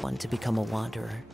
One to become a wanderer.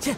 切